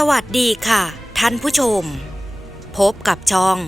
สวัสดีค่ะ ท่านผู้ชม พบกับช่อง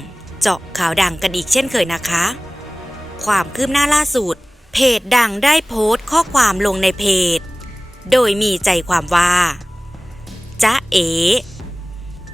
เจาะข่าวดังกันอีกเช่นเคยนะคะ ความคืบหน้าล่าสุด เพจดังได้โพสต์ข้อความลงในเพจ โดยมีใจความว่าจ๊ะเอ๋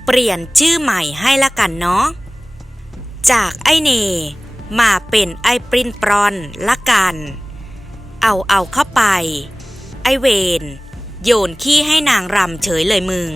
เปลี่ยนชื่อใหม่ให้ละกันเนาะจากไอเน มาเป็นไอปรินปรอนละกัน เอาเอาเข้าไป ไอเวนโยนขี้ให้นางรำเฉยเลยมึง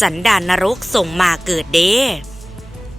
สันดานนรกส่งมาเกิดเด้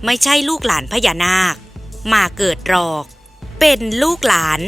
ไม่ใช่ลูกหลานพญานาค มาเกิดหรอก เป็นลูกหลาน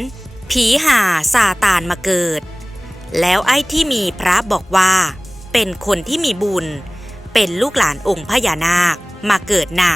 ผีหาซาตานมาเกิด แล้วไอ้ที่มีพระบอกว่า เป็นคนที่มีบุญ เป็นลูกหลานองค์พญานาคมาเกิดน่ะ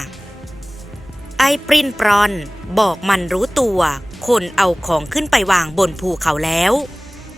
ไอ้ปรินปรอนบอกมันรู้ตัว คนเอาของขึ้นไปวางบนภูเขาแล้ว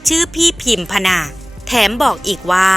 ชื่อพี่พิมพนา แถมบอกอีกว่า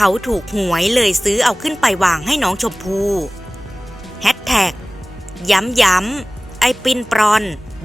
เขาถูกหวยเลยซื้อเอาขึ้นไปวางให้น้องชมพู่แฮชแท็กย้ำย้ำไอปินปรอน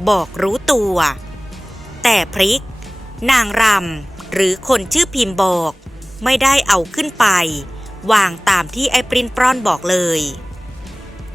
บอกรู้ตัว แต่พริก นางรำหรือคนชื่อพิมพ์บอก ไม่ได้เอาขึ้นไป วางตามที่ไอปรินปรอนบอกเลย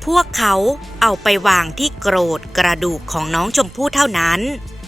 พวกเขาเอาไปวางที่โกรดกระดูกของน้องชมพู่เท่านั้น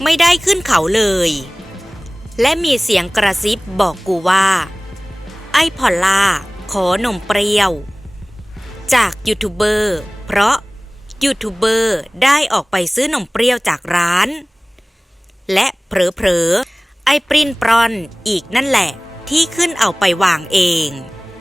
ไม่ได้ขึ้นเขาเลย และมีเสียงกระซิบบอกกูว่า ไอพอลลา ขอนมเปรี้ยว จากยูทูบเบอร์ เพราะยูทูบเบอร์ได้ออกไปซื้อนมเปรี้ยวจากร้าน และเผลอๆไอปรินปรอนอีกนั่นแหละ ที่ขึ้นเอาไปวางเอง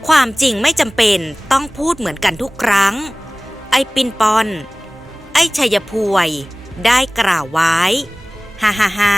ความจริงไม่จำเป็นต้องพูดเหมือนกันทุกครั้ง ไอปินปอน ไอชัยพวย ได้กล่าวไว้ฮ่าฮ่าฮ่า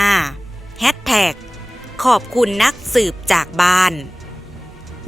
แฮชแท็กขอบคุณนักสืบจากบ้าน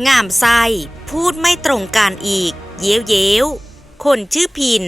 งามไส้พูดไม่ตรงกันอีก เย้วเย้วคนชื่อพิน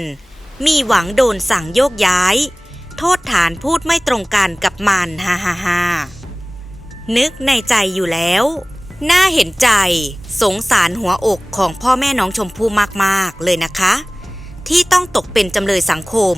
มีหวังโดนสั่งโยกย้าย โทษฐานพูดไม่ตรงกันกับมันฮ่าฮ่าฮ่านึกในใจอยู่แล้ว น่าเห็นใจ สงสารหัวอกของพ่อแม่น้องชมพู่มาก ๆ เลยนะคะ ที่ต้องตกเป็นจำเลยสังคม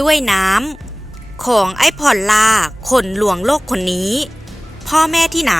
ด้วยน้ำของไอ้พอลล่าคนลวงโลกคนนี้ พ่อแม่ที่ไหน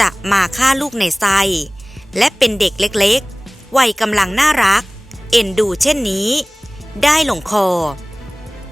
จะมาฆ่าลูกในไส้และเป็นเด็กเล็กๆ วัยกำลังน่ารัก เอ็นดูเช่นนี้ ได้หลงคอ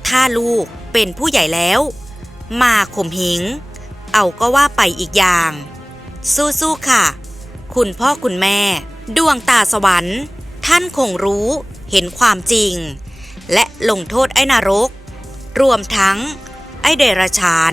ถ้าลูกเป็นผู้ใหญ่แล้ว มาข่มเหงเอาก็ว่าไปอีกอย่าง สู้ๆค่ะ คุณพ่อคุณแม่ ดวงตาสวรรค์ ท่านคงรู้เห็นความจริง และลงโทษไอ้นรก รวมทั้ง ไอ้เดรัจฉาน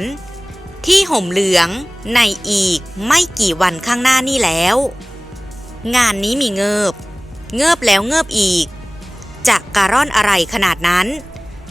ที่ห่มเหลืองในอีกไม่กี่วันข้างหน้านี่แล้ว งานนี้มีเงิบ เงิบแล้วเงิบอีก จะการ่อนอะไรขนาดนั้น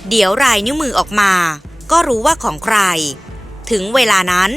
เดี๋ยวรายนิ้วมือออกมา ก็รู้ว่าของใคร ถึงเวลานั้น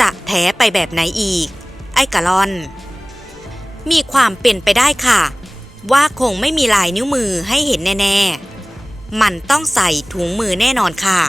จะแถไปแบบไหนอีก ไอ้กะล่อน มีความเป็นไปได้ค่ะ ว่าคงไม่มีลายนิ้วมือให้เห็นแน่ ๆ มันต้องใส่ถุงมือแน่นอนค่ะ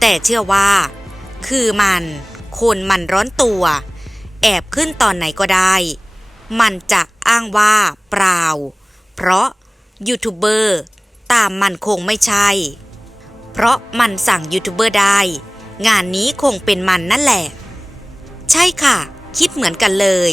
แต่เชื่อว่า คือมันคนมันร้อนตัว แอบขึ้นตอนไหนก็ได้ มันจะอ้างว่าเปล่า เพราะยูทูบเบอร์ตามมันคงไม่ใช่ เพราะมันสั่งยูทูบเบอร์ได้ งานนี้คงเป็นมันนั่นแหละ ใช่ค่ะ คิดเหมือนกันเลย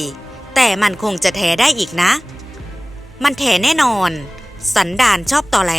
แต่มันคงจะแถได้อีกนะ มันแถแน่นอน สันดานชอบตอแหล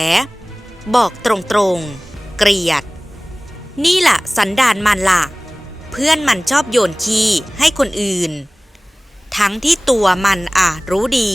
บอกตรงๆ เกลียด นี่ล่ะสันดานมันล่ะ เพื่อนมันชอบโยนขี้ให้คนอื่น ทั้งที่ตัวมันอะรู้ดี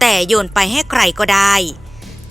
แต่โยนไปให้ใครก็ได้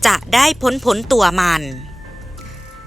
จะได้พ้นพ้นตัวมัน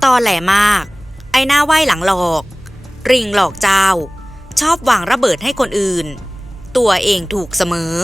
ตอแหลมาก ไอ้หน้าไหวหลังหลอก ริงหลอกเจ้า ชอบวางระเบิดให้คนอื่น ตัวเองถูกเสมอ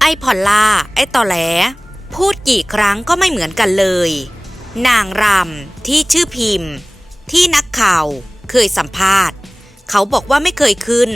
ไอ้พอลล่า ไอ้ตอแหล พูดกี่ครั้งก็ไม่เหมือนกันเลยนางรำที่ชื่อพิมพ์ ที่นักข่าวเคยสัมภาษณ์ เขาบอกว่าไม่เคยขึ้น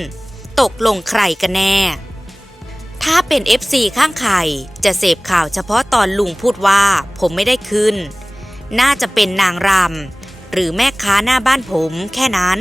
ตกลงใครกันแน่ ถ้าเป็น FC ข้างไข่จะเสพข่าวเฉพาะตอนลุงพูดว่าผมไม่ได้ขึ้น น่าจะเป็นนางรำหรือแม่ค้าหน้าบ้านผมแค่นั้น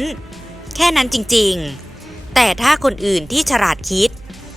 แค่นั้นจริงๆ แต่ถ้าคนอื่นที่ฉลาดคิด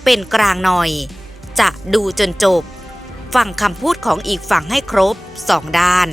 เป็นกลางหน่อย จะดูจนจบ ฟังคำพูดของอีกฝั่งให้ครบสองด้าน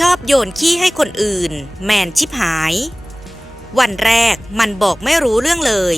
ชอบโยนขี้ให้คนอื่น แมนชิบหาย วันแรกมันบอกไม่รู้เรื่องเลย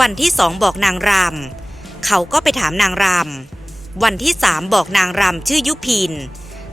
วันที่สองบอกนางรำเขาก็ไปถามนางรำวันที่สามบอกนางรำชื่อยุพิน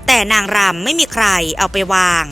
แต่นางรำไม่มีใครเอาไปวาง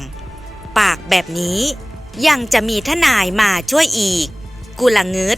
ปากแบบนี้ ยังจะมีทนายมาช่วยอีก กุละงึด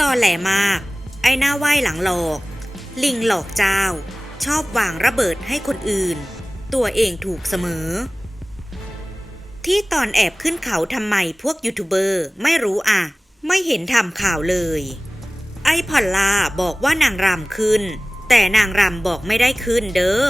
ตอแหลมาก ไอ้หน้าไหวหลังหลอก ลิงหลอกเจ้า ชอบวางระเบิดให้คนอื่น ตัวเองถูกเสมอ ที่ตอนแอบขึ้นเขาทำไมพวกยูทูบเบอร์ไม่รู้อะ ไม่เห็นทำข่าวเลย ไอ้พอลล่าบอกว่านางรำขึ้น แต่นางรำบอกไม่ได้ขึ้นเด้อ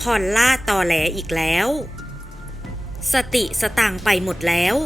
พอลล่าตอแหลอีกแล้ว สติสตังไปหมดแล้ว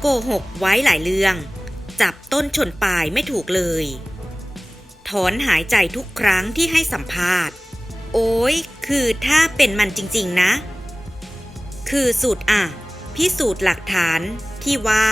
โกหกไว้หลายเรื่อง จับต้นชนปลายไม่ถูกเลย ถอนหายใจทุกครั้งที่ให้สัมภาษณ์ โอ้ยคือถ้าเป็นมันจริงๆนะ คือสูตรอะ พิสูจน์หลักฐานที่ว่า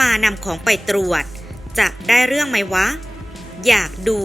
มานำของไปตรวจ จะได้เรื่องไหมวะ อยากดู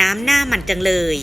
น้ำหน้ามันจังเลย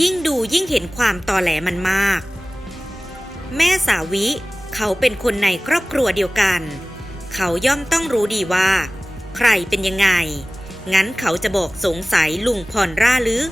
ยิ่งดูยิ่งเห็นความตอแหลมันมาก แม่สาวิเขาเป็นคนในครอบครัวเดียวกัน เขาย่อมต้องรู้ดีว่า ใครเป็นยังไง งั้นเขาจะบอกสงสัยลุงพรร่าหรือ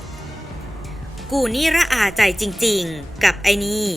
กูนี่ระอาใจจริงๆ กับไอ้นี่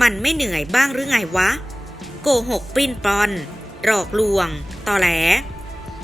มันไม่เหนื่อยบ้างหรือไงวะ โกหกปิ้นปลอน หลอกลวง ตอแหล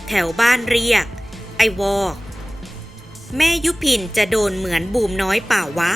แถวบ้านเรียก ไอวอกแม่ยุพินจะโดนเหมือนบูมน้อยเปล่าวะ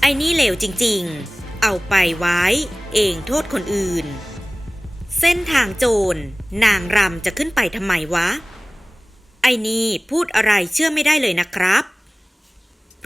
ไอ้นี่เลวจริงๆ เอาไปไว้ เองโทษคนอื่น เส้นทางโจร นางรำจะขึ้นไปทำไมวะ ไอ้นี่พูดอะไรเชื่อไม่ได้เลยนะครับ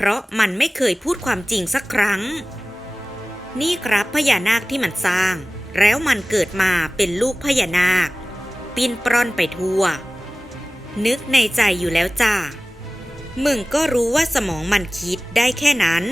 เพราะมันไม่เคยพูดความจริงสักครั้ง นี่ครับพญานาคที่มันสร้าง แล้วมันเกิดมาเป็นลูกพญานาค ปินปล้อนไปทั่ว นึกในใจอยู่แล้วจ้ามึงก็รู้ว่าสมองมันคิดได้แค่นั้น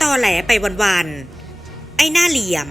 ตอแหลไปวันๆไอ้หน้าเหลี่ยม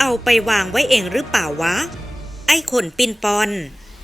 เอาไปวางไว้เองหรือเปล่าวะ ไอ้คนปินปอน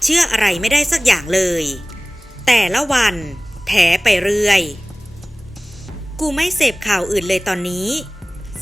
เชื่ออะไรไม่ได้สักอย่างเลย แต่ละวันแถไปเรื่อย กูไม่เสพข่าวอื่นเลยตอนนี้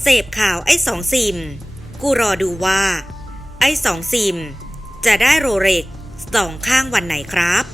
เสพข่าวไอ้สองซิม กูรอดูว่า ไอ้สองซิม จะได้โรเล็กสองข้างวันไหนครับ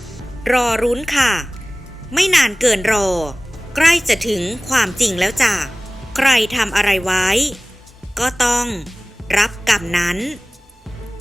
รอรุ้นค่ะ ไม่นานเกินรอ ใกล้จะถึงความจริงแล้วจ้ะใครทำอะไรไว้ ก็ต้องรับกรรมนั้น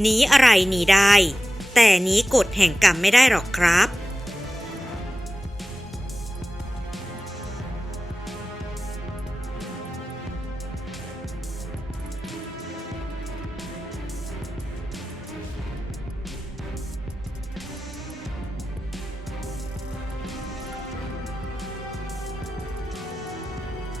หนีอะไรหนีได้ แต่หนีกฎแห่งกรรมไม่ได้หรอกครับ